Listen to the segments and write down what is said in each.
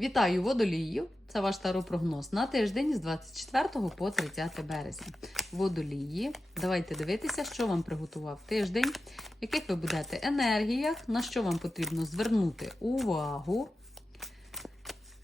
Вітаю водоліїв! Це ваш таропрогноз на тиждень з 24 по 30 березня. Водолії, давайте дивитися, що вам приготував тиждень, яких ви будете енергіях, на що вам потрібно звернути увагу.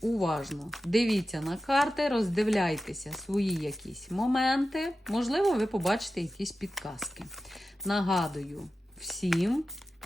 Уважно дивіться на карти, роздивляйтеся свої якісь моменти. Можливо, ви побачите якісь підказки. Нагадую всім,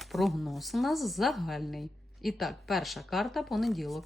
прогноз у нас загальний. І так, перша карта понеділок.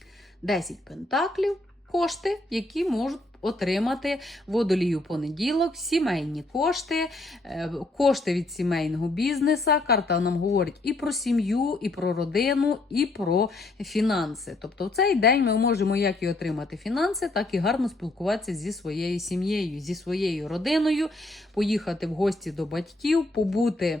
10 пентаклів кошти, які можуть отримати водолію понеділок, сімейні кошти, е, кошти від сімейного бізнеса. Карта нам говорить і про сім'ю, і про родину, і про фінанси. Тобто, в цей день ми можемо як і отримати фінанси, так і гарно спілкуватися зі своєю сім'єю, зі своєю родиною, поїхати в гості до батьків, побути,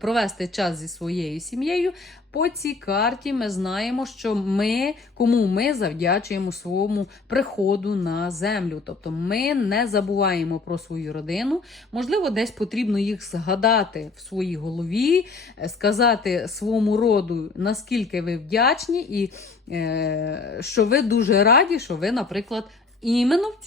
провести час зі своєю сім'єю. По цій карті ми знаємо, що ми кому ми завдячуємо своєму приходу на землю. Тобто ми не забуваємо про свою родину. Можливо, десь потрібно їх згадати в своїй голові, е, сказати своєму роду, наскільки ви вдячні, і е, що ви дуже раді, що ви, наприклад, іменно в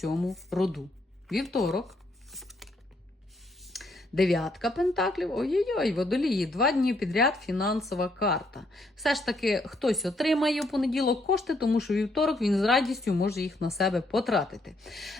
цьому роду. Вівторок. Дев'ятка пентаклів. Ой-ой-ой, водолії, два дні підряд фінансова карта. Все ж таки, хтось отримає в понеділок кошти, тому що вівторок він з радістю може їх на себе потратити.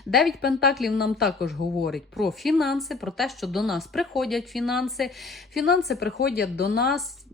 Дев'ять пентаклів нам також говорить про фінанси, про те, що до нас приходять фінанси. Фінанси приходять до нас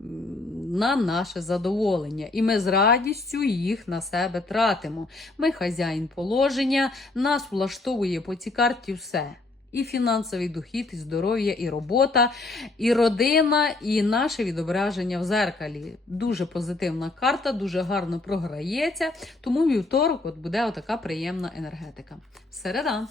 на наше задоволення, і ми з радістю їх на себе тратимо. Ми хазяїн положення, нас влаштовує по цій карті все. І фінансовий дохід, і здоров'я, і робота, і родина, і наше відображення в зеркалі. Дуже позитивна карта, дуже гарно програється. Тому вівторок от буде отака приємна енергетика. Середа.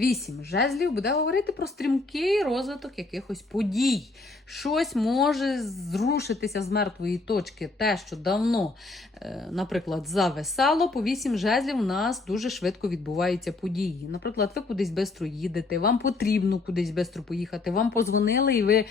Вісім жезлів буде говорити про стрімкий розвиток якихось подій. Щось може зрушитися з мертвої точки. Те, що давно, е, наприклад, зависало, по вісім жезлів у нас дуже швидко відбуваються події. Наприклад, ви кудись швидко їдете, вам потрібно кудись швидко поїхати, вам позвонили, і ви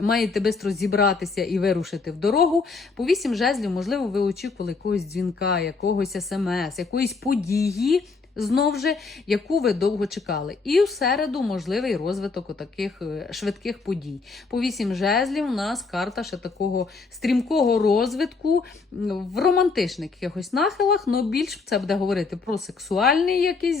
маєте швидко зібратися і вирушити в дорогу. По вісім жезлів, можливо, ви очікували якогось дзвінка, якогось смс, якоїсь події. Знов же, яку ви довго чекали. І в середу можливий розвиток таких швидких подій. По вісім жезлів у нас карта ще такого стрімкого розвитку в романтичних якихось нахилах, але більш це буде говорити про сексуальний якийсь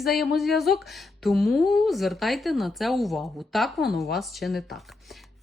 взаємозв'язок. Тому звертайте на це увагу. Так воно у вас чи не так.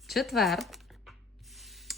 Четвер.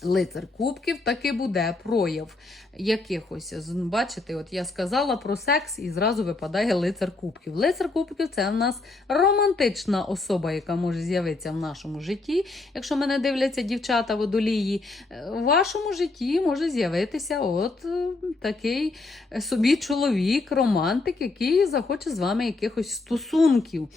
Лицар кубків таки буде прояв якихось. Бачите, от я сказала про секс і зразу випадає лицар кубків. Лицар кубків це в нас романтична особа, яка може з'явитися в нашому житті. Якщо мене дивляться дівчата водолії, е, в вашому житті може з'явитися от е, такий собі чоловік, романтик, який захоче з вами якихось стосунків,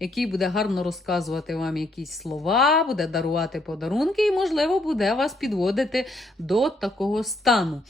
який буде гарно розказувати вам якісь слова, буде дарувати подарунки і, можливо, буде вас підводити до такого стану.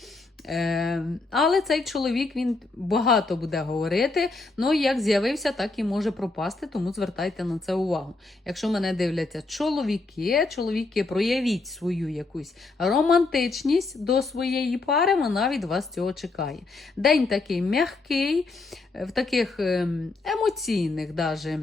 Е, але цей чоловік він багато буде говорити. Ну, як з'явився, так і може пропасти, тому звертайте на це увагу. Якщо мене дивляться чоловіки, чоловіки, проявіть свою якусь романтичність до своєї пари, вона від вас цього чекає. День такий м'який, в таких ем, емоційних даже.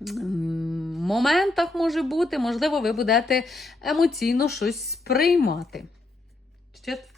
Моментах може бути, можливо, ви будете емоційно щось сприймати.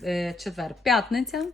Е, Четвер, п'ятниця.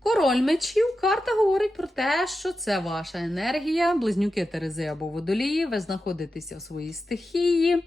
Король мечів. Карта говорить про те, що це ваша енергія, близнюки Терези або водолії, ви знаходитеся в своїй стихії.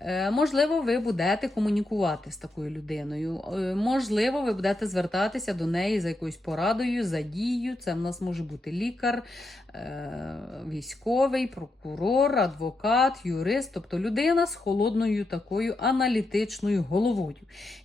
Е, Можливо, ви будете комунікувати з такою людиною. Е, Можливо, ви будете звертатися до неї за якоюсь порадою, за дією. Це в нас може бути лікар, е, військовий, прокурор, адвокат, юрист, тобто людина з холодною такою аналітичною головою,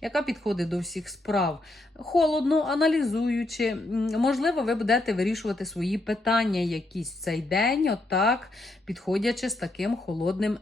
яка підходить до всіх справ холодно, аналізуючи. Можливо, ви будете вирішувати свої питання якісь цей день, отак, підходячи з таким холодним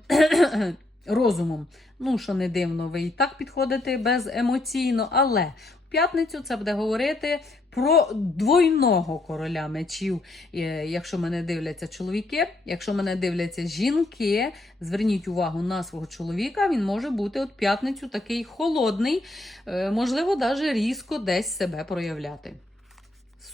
розумом. Ну, що не дивно, ви і так підходите беземоційно, але в п'ятницю це буде говорити про двойного короля мечів. Е, Якщо мене дивляться чоловіки, якщо мене дивляться жінки, зверніть увагу на свого чоловіка, він може бути от п'ятницю такий холодний, е, можливо, навіть різко десь себе проявляти.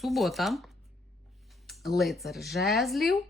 Субота, лицар жезлів,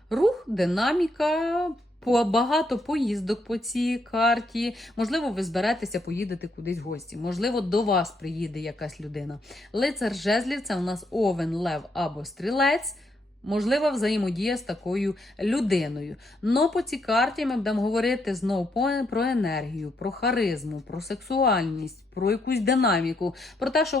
рух, динаміка. По багато поїздок по цій карті. Можливо, ви зберетеся, поїдете кудись в гості. Можливо, до вас приїде якась людина. Лицар жезлів це у нас овен, лев або стрілець. Можлива взаємодія з такою людиною. Но по цій карті ми будемо говорити знову про енергію, про харизму, про сексуальність, про якусь динаміку, про те, що у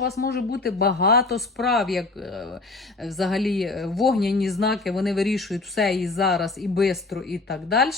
вас може бути багато справ, як е, взагалі е, вогняні знаки, вони вирішують все і зараз, і бистро, і так далі.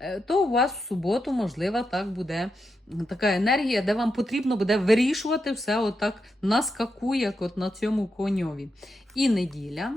Е, То у вас в суботу, можливо, так буде така енергія, де вам потрібно буде вирішувати все отак на скаку, як от на цьому коньові. І неділя.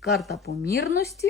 Карта помірності.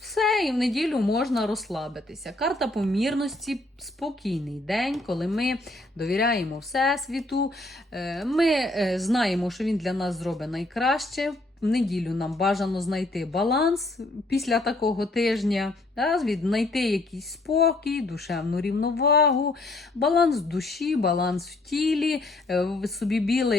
Все, і в неділю можна розслабитися. Карта помірності спокійний день, коли ми довіряємо Всесвіту. е, Ми е, знаємо, що він для нас зробить найкраще. В неділю нам бажано знайти баланс після такого тижня, да, знайти якийсь спокій, душевну рівновагу, баланс в душі, баланс в тілі, е, собі біле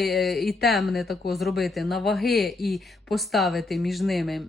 е, і темне тако зробити на ваги і поставити між ними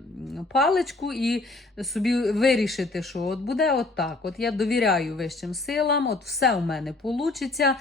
паличку і собі вирішити, що от буде от так. От я довіряю вищим силам, от все у мене вийде.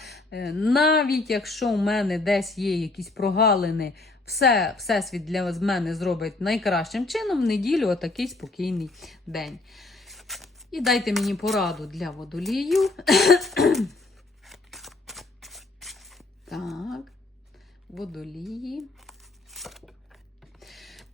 Навіть якщо у мене десь є якісь прогалини, все, всесвіт для мене зробить найкращим чином в неділю отакий спокійний день. І дайте мені пораду для водолію. так, водолії.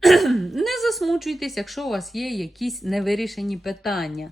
Не засмучуйтесь, якщо у вас є якісь невирішені питання.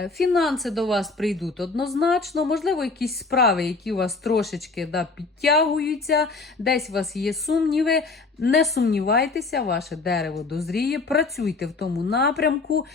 Е, Фінанси до вас прийдуть однозначно, можливо, якісь справи, які у вас трошечки да, підтягуються, десь у вас є сумніви. Не сумнівайтеся, ваше дерево дозріє, працюйте в тому напрямку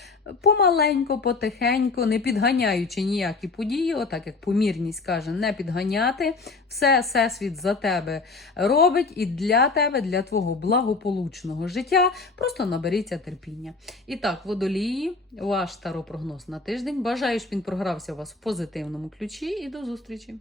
помаленько, потихенько, не підганяючи ніякі події, отак як помірність каже, не підганяти. Все всесвіт за тебе робить і для тебе, для твого благополучного життя. Просто наберіться терпіння. І так, водолії, ваш старопрогноз на тиждень. Бажаю, щоб він програвся у вас в позитивному ключі і до зустрічі!